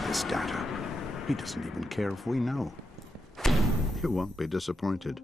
for this data. He doesn't even care if we know. You won't be disappointed.